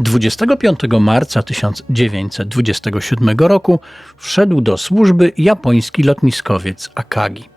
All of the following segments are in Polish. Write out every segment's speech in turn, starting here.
25 marca 1927 roku wszedł do służby japoński lotniskowiec Akagi.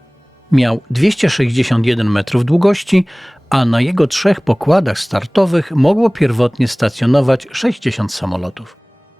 Miał 261 metrów długości, a na jego trzech pokładach startowych mogło pierwotnie stacjonować 60 samolotów.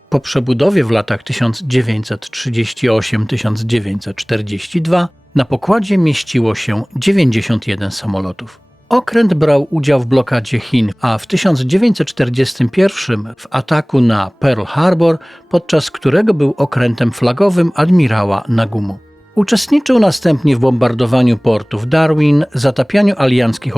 Po przebudowie w latach 1938-1942 na pokładzie mieściło się 91 samolotów. Okręt brał udział w blokadzie Chin, a w 1941 w ataku na Pearl Harbor, podczas którego był okrętem flagowym admirała Nagumu. Uczestniczył następnie w bombardowaniu portów Darwin, zatapianiu alianckich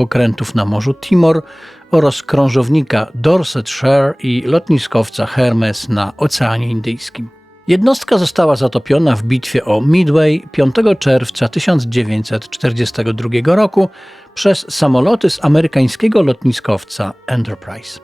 okrętów na Morzu Timor oraz krążownika Dorsetshire i lotniskowca Hermes na Oceanie Indyjskim. Jednostka została zatopiona w bitwie o Midway 5 czerwca 1942 roku przez samoloty z amerykańskiego lotniskowca Enterprise.